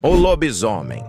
O lobisomem.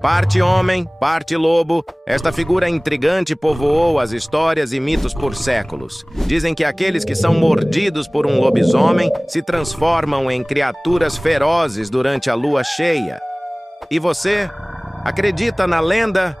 Parte homem, parte lobo, esta figura intrigante povoou as histórias e mitos por séculos. Dizem que aqueles que são mordidos por um lobisomem se transformam em criaturas ferozes durante a lua cheia. E você? Acredita na lenda?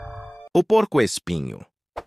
O porco-espinho.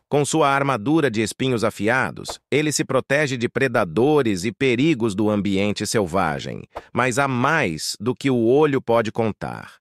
Com sua armadura de espinhos afiados, ele se protege de predadores e perigos do ambiente selvagem, mas há mais do que o olho pode contar.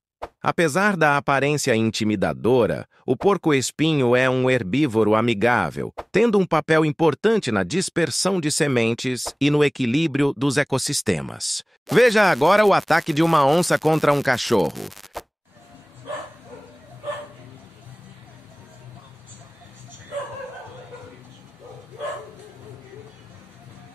Apesar da aparência intimidadora, o porco-espinho é um herbívoro amigável, tendo um papel importante na dispersão de sementes e no equilíbrio dos ecossistemas. Veja agora o ataque de uma onça contra um cachorro.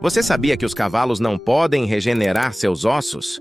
Você sabia que os cavalos não podem regenerar seus ossos?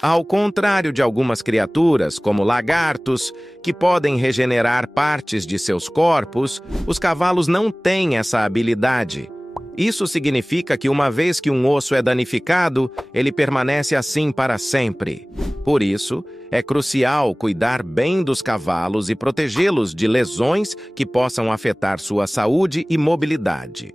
Ao contrário de algumas criaturas, como lagartos, que podem regenerar partes de seus corpos, os cavalos não têm essa habilidade. Isso significa que uma vez que um osso é danificado, ele permanece assim para sempre. Por isso, é crucial cuidar bem dos cavalos e protegê-los de lesões que possam afetar sua saúde e mobilidade.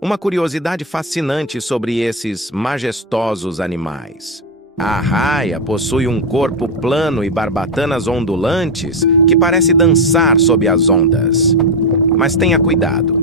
Uma curiosidade fascinante sobre esses majestosos animais. A raia possui um corpo plano e barbatanas ondulantes que parece dançar sob as ondas. Mas tenha cuidado.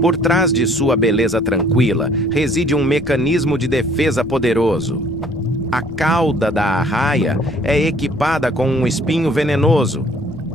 Por trás de sua beleza tranquila reside um mecanismo de defesa poderoso. A cauda da arraia é equipada com um espinho venenoso,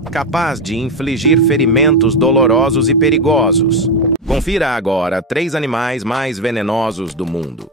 capaz de infligir ferimentos dolorosos e perigosos. Confira agora três animais mais venenosos do mundo.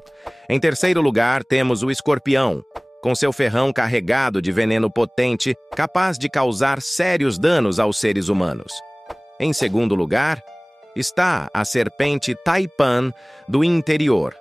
Em terceiro lugar, temos o escorpião, com seu ferrão carregado de veneno potente, capaz de causar sérios danos aos seres humanos. Em segundo lugar, está a serpente taipan do interior,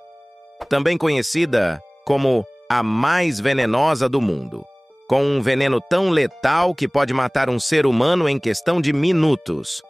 também conhecida como a mais venenosa do mundo, com um veneno tão letal que pode matar um ser humano em questão de minutos.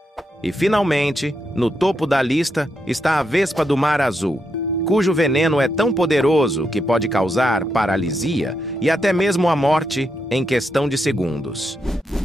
E, finalmente, no topo da lista está a vespa do mar azul, cujo veneno é tão poderoso que pode causar paralisia e até mesmo a morte em questão de segundos.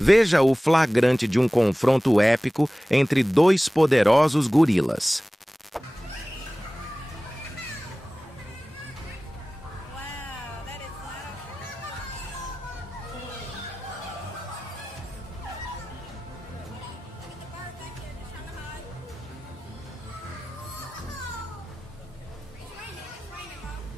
Veja o flagrante de um confronto épico entre dois poderosos gorilas.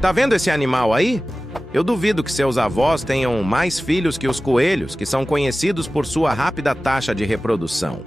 Tá vendo esse animal aí? Eu duvido que seus avós tenham mais filhos que os coelhos, que são conhecidos por sua rápida taxa de reprodução.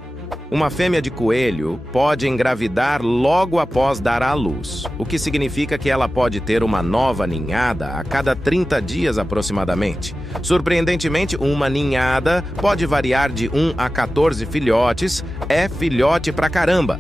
Uma fêmea de coelho pode engravidar logo após dar à luz, o que significa que ela pode ter uma nova ninhada a cada 30 dias aproximadamente. Surpreendentemente, uma ninhada pode variar de 1 a 14 filhotes, é filhote pra caramba.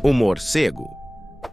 O morcego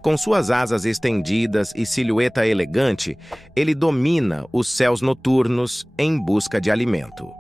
com suas asas estendidas e silhueta elegante, ele domina os céus noturnos em busca de alimento.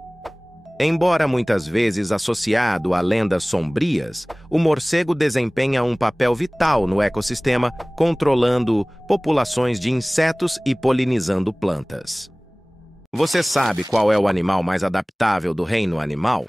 Embora muitas vezes associado a lendas sombrias, o morcego desempenha um papel vital no ecossistema, controlando populações de insetos e polinizando plantas. Você sabe qual é o animal mais adaptável do reino animal?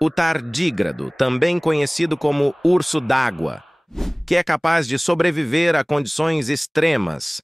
O tardígrado, também conhecido como urso d'água, que é capaz de sobreviver a condições extremas,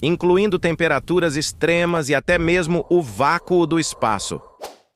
incluindo temperaturas extremas e até mesmo o vácuo do espaço.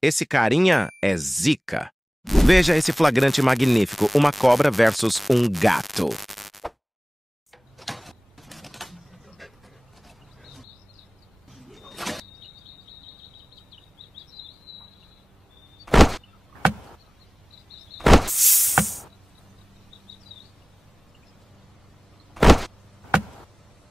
Esse carinha é Zika. Veja esse flagrante magnífico, uma cobra versus um gato.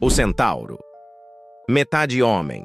O centauro. Metade homem,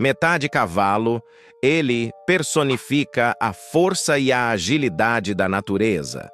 Metade cavalo, ele personifica a força e a agilidade da natureza.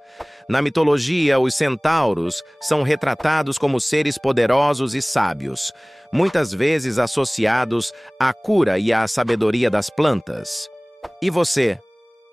Na mitologia, os centauros são retratados como seres poderosos e sábios, muitas vezes associados à cura e à sabedoria das plantas. E você?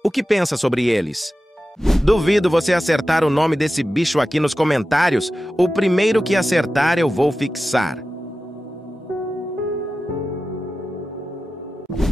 O que pensa sobre eles? Duvido você acertar o nome desse bicho aqui nos comentários. O primeiro que acertar eu vou fixar.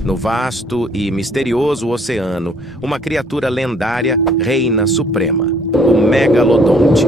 No vasto e misterioso oceano, uma criatura lendária reina suprema, o Megalodonte.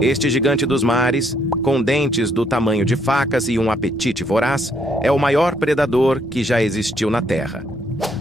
Este gigante dos mares, com dentes do tamanho de facas e um apetite voraz, é o maior predador que já existiu na Terra.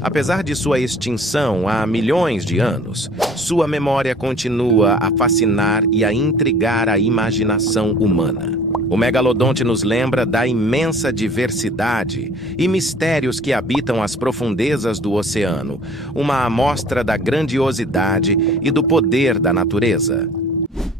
Apesar de sua extinção há milhões de anos, sua memória continua a fascinar e a intrigar a imaginação humana. O megalodonte nos lembra da imensa diversidade e mistérios que habitam as profundezas do oceano, uma amostra da grandiosidade e do poder da natureza.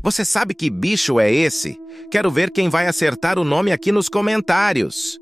Você sabe que bicho é esse? Quero ver quem vai acertar o nome aqui nos comentários.